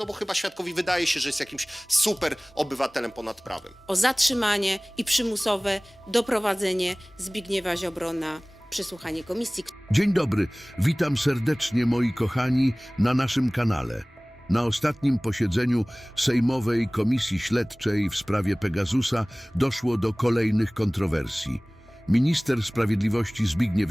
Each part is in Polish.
no bo chyba świadkowi wydaje się, że jest jakimś super obywatelem ponad prawem. o zatrzymanie i przymusowe doprowadzenie Zbigniewa Ziobro na przesłuchanie komisji. Dzień dobry, witam serdecznie moi kochani na naszym kanale. Na ostatnim posiedzeniu Sejmowej Komisji Śledczej w sprawie Pegasusa doszło do kolejnych kontrowersji. Minister Sprawiedliwości Zbigniew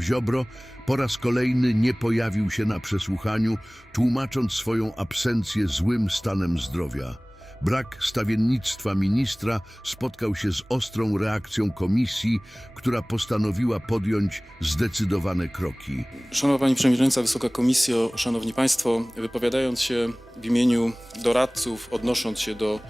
Ziobro po raz kolejny nie pojawił się na przesłuchaniu, tłumacząc swoją absencję złym stanem zdrowia. Brak stawiennictwa ministra spotkał się z ostrą reakcją komisji, która postanowiła podjąć zdecydowane kroki. Szanowna Pani Przewodnicząca, Wysoka Komisjo, Szanowni Państwo, wypowiadając się w imieniu doradców, odnosząc się do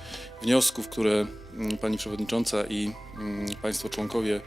wniosków, które mm, Pani Przewodnicząca i mm, Państwo członkowie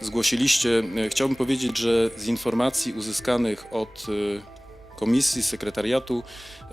zgłosiliście, e, chciałbym powiedzieć, że z informacji uzyskanych od e, komisji, sekretariatu. E,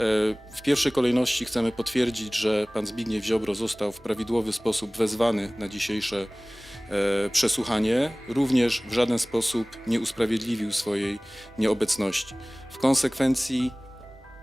W pierwszej kolejności chcemy potwierdzić, że pan Zbigniew Ziobro został w prawidłowy sposób wezwany na dzisiejsze e, przesłuchanie. Również w żaden sposób nie usprawiedliwił swojej nieobecności. W konsekwencji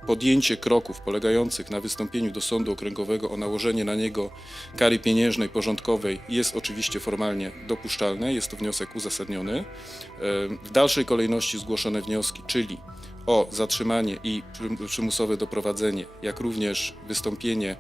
podjęcie kroków polegających na wystąpieniu do sądu okręgowego o nałożenie na niego kary pieniężnej porządkowej jest oczywiście formalnie dopuszczalne, jest to wniosek uzasadniony. E, W dalszej kolejności zgłoszone wnioski, czyli o zatrzymanie i przy- przymusowe doprowadzenie, jak również wystąpienie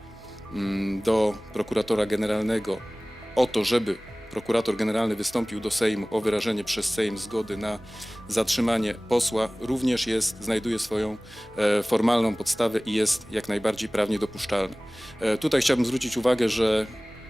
mm, do prokuratora generalnego o to, żeby prokurator generalny wystąpił do Sejmu o wyrażenie przez Sejm zgody na zatrzymanie posła, również jest, znajduje swoją e, formalną podstawę i jest jak najbardziej prawnie dopuszczalny. E, tutaj chciałbym zwrócić uwagę, że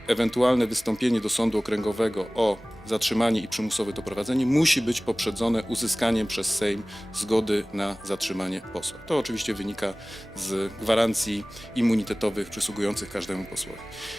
ewentualne wystąpienie do sądu okręgowego o zatrzymanie i przymusowe doprowadzenie musi być poprzedzone uzyskaniem przez Sejm zgody na zatrzymanie posła. To oczywiście wynika z gwarancji immunitetowych przysługujących każdemu posłowi.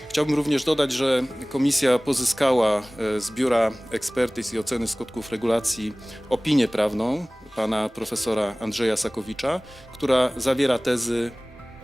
Chciałbym również dodać, że komisja pozyskała e, z Biura Ekspertyz i Oceny Skutków Regulacji opinię prawną pana profesora Andrzeja Sakowicza, która zawiera tezy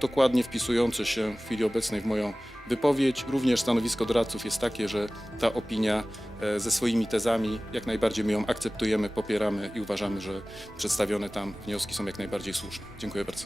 dokładnie wpisujące się w chwili obecnej w moją wypowiedź. Również stanowisko doradców jest takie, że ta opinia e, ze swoimi tezami, jak najbardziej my ją akceptujemy, popieramy i uważamy, że przedstawione tam wnioski są jak najbardziej słuszne. Dziękuję bardzo.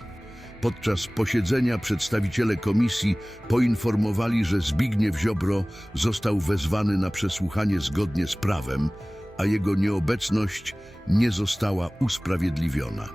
Podczas posiedzenia przedstawiciele komisji poinformowali, że Zbigniew Ziobro został wezwany na przesłuchanie zgodnie z prawem, a jego nieobecność nie została usprawiedliwiona.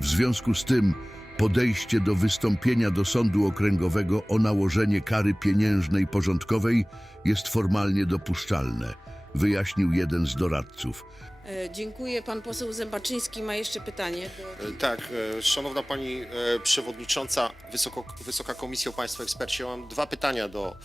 W związku z tym podejście do wystąpienia do sądu okręgowego o nałożenie kary pieniężnej porządkowej jest formalnie dopuszczalne, wyjaśnił jeden z doradców. E, Dziękuję. Pan poseł Zębaczyński ma jeszcze pytanie. E, Tak, e, szanowna pani e, przewodnicząca, Wysoko, Wysoka Komisjo, państwo eksperci, ja mam dwa pytania do,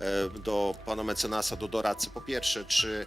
e, do pana mecenasa, do doradcy. Po pierwsze, czy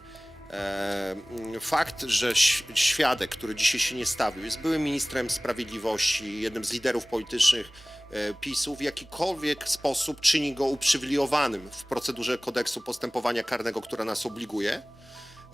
fakt, że świadek, który dzisiaj się nie stawił, jest byłym ministrem sprawiedliwości, jednym z liderów politycznych e, PiSu, w jakikolwiek sposób czyni go uprzywilejowanym w procedurze kodeksu postępowania karnego, która nas obliguje?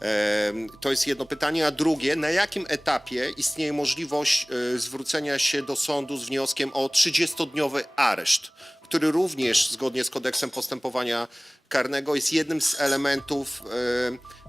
Em, To jest jedno pytanie. A drugie, na jakim etapie istnieje możliwość e, zwrócenia się do sądu z wnioskiem o 30-dniowy areszt, który również zgodnie z kodeksem postępowania karnego jest jednym z elementów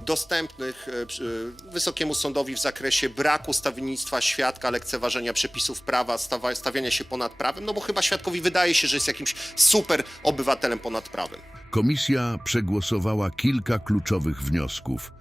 e, dostępnych e, Wysokiemu Sądowi w zakresie braku stawiennictwa świadka, lekceważenia przepisów prawa, stawiania się ponad prawem, no bo chyba świadkowi wydaje się, że jest jakimś super obywatelem ponad prawem. Komisja przegłosowała kilka kluczowych wniosków.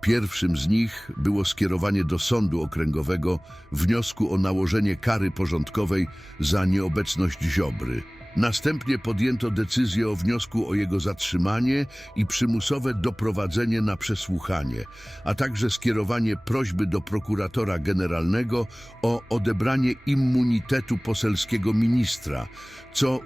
Pierwszym z nich było skierowanie do sądu okręgowego wniosku o nałożenie kary porządkowej za nieobecność Ziobry. Następnie podjęto decyzję o wniosku o jego zatrzymanie i przymusowe doprowadzenie na przesłuchanie, a także skierowanie prośby do prokuratora generalnego o odebranie immunitetu poselskiego ministra, co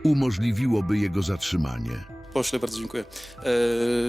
umożliwiłoby jego zatrzymanie. Pośle, bardzo dziękuję.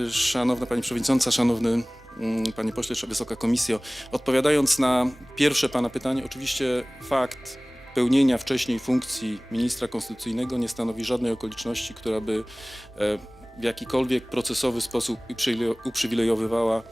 E, Szanowna Pani Przewodnicząca, Szanowny mm, Panie Pośle, Wysoka Komisjo, odpowiadając na pierwsze Pana pytanie, oczywiście fakt pełnienia wcześniej funkcji ministra konstytucyjnego nie stanowi żadnej okoliczności, która by e, w jakikolwiek procesowy sposób uprzywile- uprzywilejowywała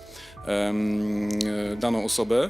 e, daną osobę.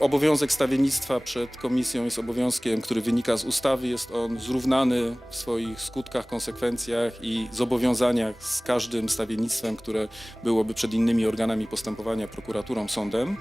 Obowiązek stawiennictwa przed komisją jest obowiązkiem, który wynika z ustawy. Jest on zrównany w swoich skutkach, konsekwencjach i zobowiązaniach z każdym stawiennictwem, które byłoby przed innymi organami postępowania, prokuraturą, sądem.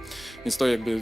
Więc to jakby,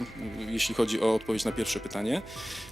jeśli chodzi o odpowiedź na pierwsze pytanie.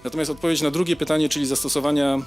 Natomiast odpowiedź na drugie pytanie, czyli zastosowania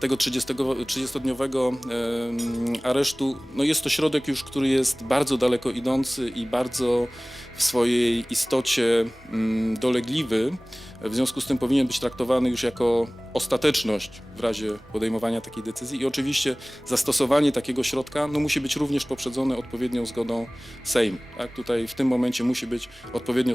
tego 30, 30-dniowego em, aresztu, no jest to środek już, który jest bardzo daleko idący i bardzo w swojej istocie mm, dolegliwy. W związku z tym powinien być traktowany już jako ostateczność w razie podejmowania takiej decyzji i oczywiście zastosowanie takiego środka no, musi być również poprzedzone odpowiednią zgodą Sejmu. Tak? Tutaj w tym momencie musi być odpowiednio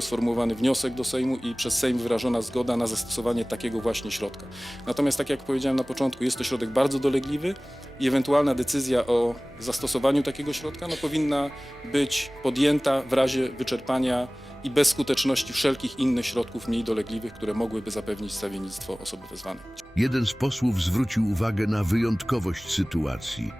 sformułowany wniosek do Sejmu i przez Sejm wyrażona zgoda na zastosowanie takiego właśnie środka. Natomiast tak jak powiedziałem na początku, jest to środek bardzo dolegliwy i ewentualna decyzja o zastosowaniu takiego środka no, powinna być podjęta w razie wyczerpania i bezskuteczności wszelkich innych środków mniej dolegliwych, które mogłyby zapewnić stawiennictwo osoby wezwanej. Jeden z posłów zwrócił uwagę na wyjątkowość sytuacji,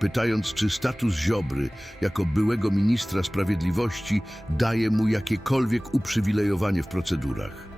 pytając, czy status Ziobry jako byłego ministra sprawiedliwości daje mu jakiekolwiek uprzywilejowanie w procedurach.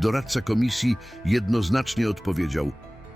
Doradca komisji jednoznacznie odpowiedział: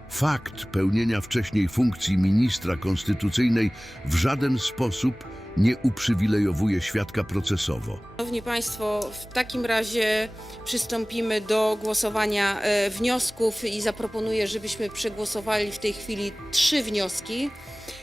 Fakt pełnienia wcześniej funkcji ministra konstytucyjnej w żaden sposób nie uprzywilejowuje świadka procesowo. Szanowni Państwo, w takim razie przystąpimy do głosowania e, wniosków i zaproponuję, żebyśmy przegłosowali w tej chwili trzy wnioski.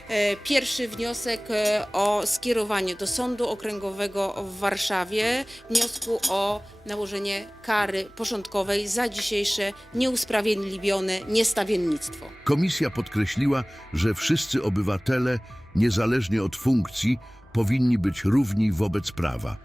E, Pierwszy wniosek e, o skierowanie do Sądu Okręgowego w Warszawie wniosku o nałożenie kary porządkowej za dzisiejsze nieusprawiedliwione niestawiennictwo. Komisja podkreśliła, że wszyscy obywatele, niezależnie od funkcji, powinni być równi wobec prawa.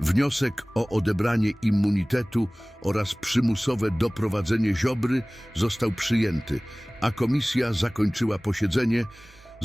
Wniosek o odebranie immunitetu oraz przymusowe doprowadzenie Ziobry został przyjęty, a komisja zakończyła posiedzenie,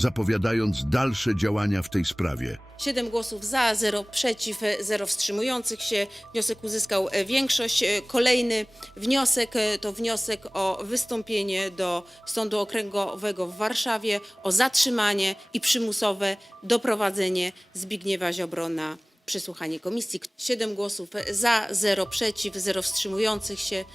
zapowiadając dalsze działania w tej sprawie. 7 głosów za, 0 przeciw, 0 wstrzymujących się. Wniosek uzyskał e, większość. E, Kolejny wniosek e, to wniosek o wystąpienie do Sądu Okręgowego w Warszawie o zatrzymanie i przymusowe doprowadzenie Zbigniewa Ziobro na przesłuchanie komisji. 7 głosów za, 0 przeciw, 0 wstrzymujących się.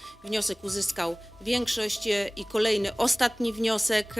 Wniosek uzyskał większość i kolejny, ostatni wniosek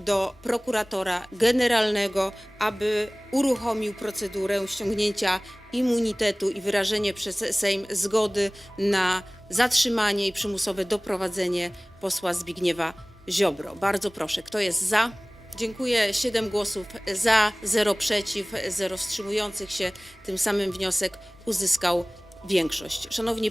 do prokuratora generalnego, aby uruchomił procedurę ściągnięcia immunitetu i wyrażenie przez Sejm zgody na zatrzymanie i przymusowe doprowadzenie posła Zbigniewa Ziobro. Bardzo proszę, kto jest za? Dziękuję. 7 głosów za, 0 przeciw, 0 wstrzymujących się. Tym samym wniosek uzyskał większość. Szanowni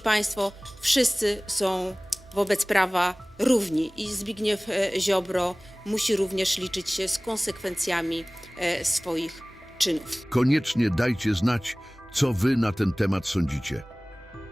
Państwo, wszyscy są wobec prawa równi i Zbigniew e, Ziobro musi również liczyć się z konsekwencjami e, swoich czynów. Koniecznie dajcie znać, co wy na ten temat sądzicie.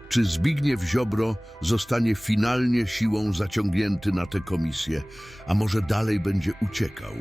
Czy Zbigniew Ziobro zostanie finalnie siłą zaciągnięty na tę komisję, a może dalej będzie uciekał?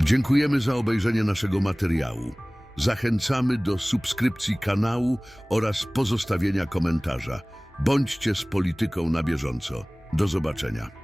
Dziękujemy za obejrzenie naszego materiału. Zachęcamy do subskrypcji kanału oraz pozostawienia komentarza. Bądźcie z polityką na bieżąco. Do zobaczenia.